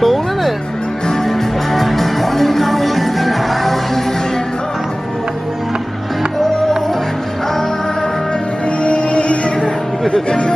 cool, isn't it?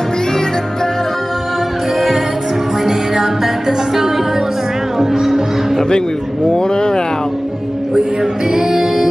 I think we've worn her out.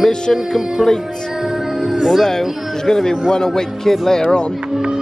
Mission complete. Although, there's going to be one awake kid later on.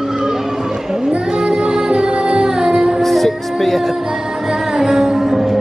6 p.m.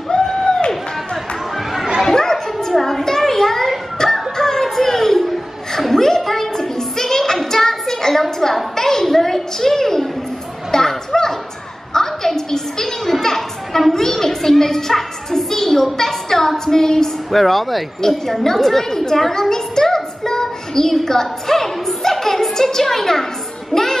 tunes. That's right. I'm going to be spinning the decks and remixing those tracks to see your best dance moves. Where are they? If you're not already down on this dance floor, you've got 10 seconds to join us. Ned,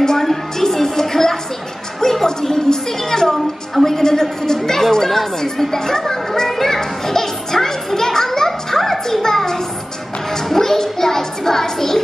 everyone, this is the classic. We want to hear you singing along, and we're going to look for the best dancers with the. Come on, grown up. It's time to get on the party bus. We like to party.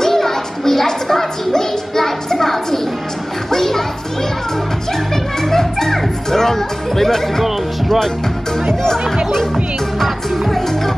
We like, we like to party. We like to party. We like, we like jumping around the dance They're on. They must have gone on strike. Party breakers.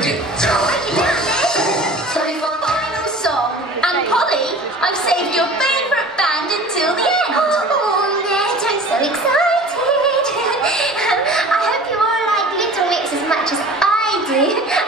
What's it? Break it. Break it down, Ned. Time for final song. And Polly, I've saved your favourite band until the end. Oh, Ned, I'm so excited. I hope you all like Little Mix as much as I do.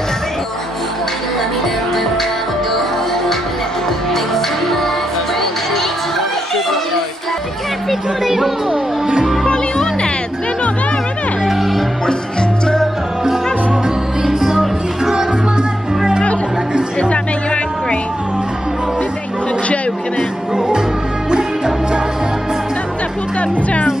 Down?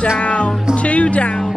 Down. Two down.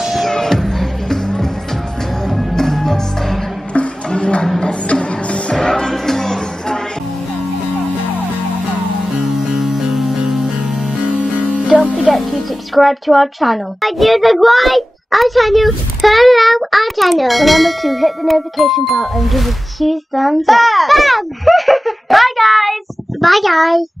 Forget to subscribe to our channel. And you subscribe our channel, turn follow our channel. Remember to hit the notification bell and give us two thumbs up. Bye guys. Bye guys.